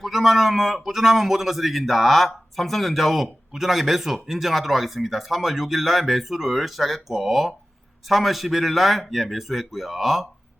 꾸준함은, 꾸준함은 모든 것을 이긴다. 삼성전자 후 꾸준하게 매수 인정하도록 하겠습니다. 3월 6일 날 매수를 시작했고 3월 11일 날 예, 매수했고요.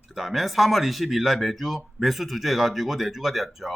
그 다음에 3월 22일 날 매주 매수 두 주 해가지고 네 주가 되었죠.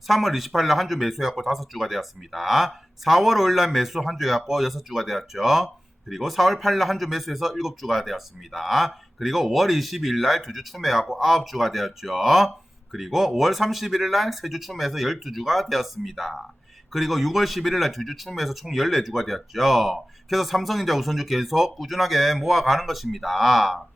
3월 28일 날 한 주 매수해갖고 다섯 주가 되었습니다. 4월 5일 날 매수 한 주 해갖고 여섯 주가 되었죠. 그리고 4월 8일 날 한 주 매수해서 일곱 주가 되었습니다. 그리고 5월 22일 날 두 주 추매하고 아홉 주가 되었죠. 그리고 5월 31일 날 세주 추매해서 12주가 되었습니다. 그리고 6월 11일 날두주 추매해서 총 14주가 되었죠. 그래서 삼성전자 우선주 계속 꾸준하게 모아가는 것입니다.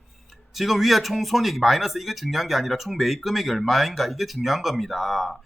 지금 위에 총 손익 마이너스 이게 중요한 게 아니라 총 매입 금액이 얼마인가 이게 중요한 겁니다.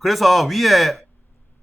그래서 위에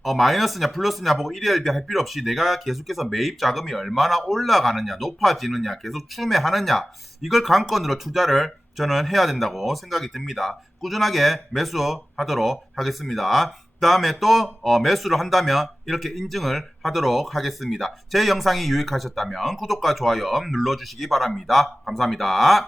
어, 마이너스냐 플러스냐 보고 일일비 할 필요 없이 내가 계속해서 매입 자금이 얼마나 올라가느냐 높아지느냐 계속 추매하느냐 이걸 관건으로 투자를 저는 해야 된다고 생각이 듭니다. 꾸준하게 매수하도록 하겠습니다. 다음에 또 어, 매수를 한다면 이렇게 인증을 하도록 하겠습니다. 제 영상이 유익하셨다면 구독과 좋아요 눌러주시기 바랍니다. 감사합니다.